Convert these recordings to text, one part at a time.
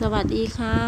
สวัสดีค่ะ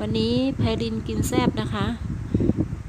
วันนี้ไพรินกินแซบนะคะ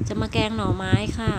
จะมาแกงหน่อไม้ค่ะ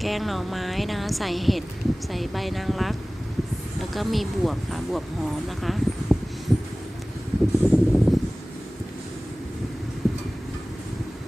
แกงหน่อไม้นะคะ ใส่เห็ดใส่ใบนางรัก แล้วก็มีบวบค่ะ บวบหอมนะคะ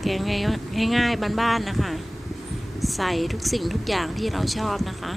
แกงง่ายง่ายบ้านๆนะคะ ใส่ทุกสิ่งทุกอย่างที่เราชอบนะคะ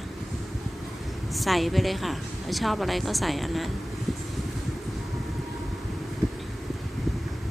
ใส่ไปเลยค่ะ เราชอบอะไรก็ใส่อันนั้น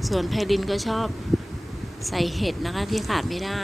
ส่วนไพรินก็ชอบใส่เห็ดนะคะที่ขาดไม่ได้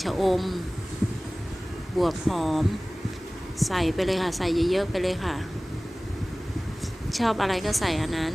ชะอม บวบหอม ใส่ไปเลยค่ะ ใส่เยอะๆไปเลยค่ะ ชอบอะไรก็ใส่อันนั้น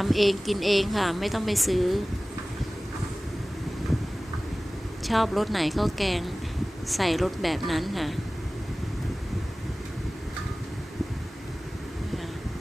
ทำเองกินเองค่ะ ไม่ต้องไปซื้อ ชอบรสไหนก็แกงใส่รสแบบนั้นค่ะ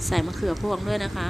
ใส่มะเขือพวงด้วยนะคะ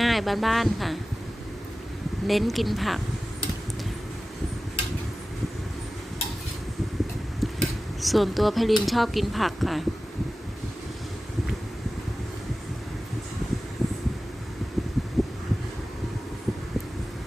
ง่ายๆ บ้านๆ ค่ะ เน้นกินผัก ส่วนตัวพลินชอบกินผักค่ะ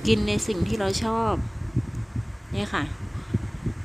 กินในสิ่งที่เราชอบ เนี่ยค่ะ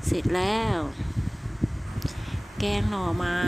เสร็จแล้ว แกงหน่อไม้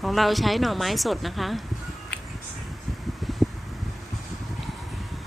ของเราใช้หน่อไม้สดนะคะ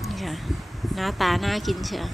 นี่ค่ะ หน้าตาน่ากินเชียว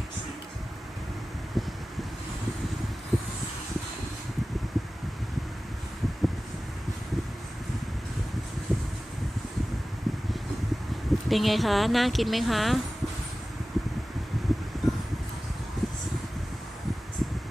เป็นไงคะ น่ากินไหมคะ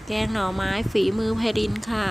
แกงหน่อไม้ฝีมือไพรินค่ะ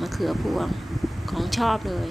มะเขือพวงของชอบเลย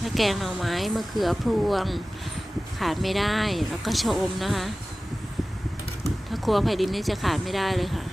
ถ้าแกงหน่อไม้มะเขือพวง ขาดไม่ได้แล้วก็ชมนะคะ ถ้าครัวไผ่ดินนี่จะขาดไม่ได้เลยค่ะ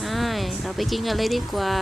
ใช่ เราไปกินกันเลยดีกว่า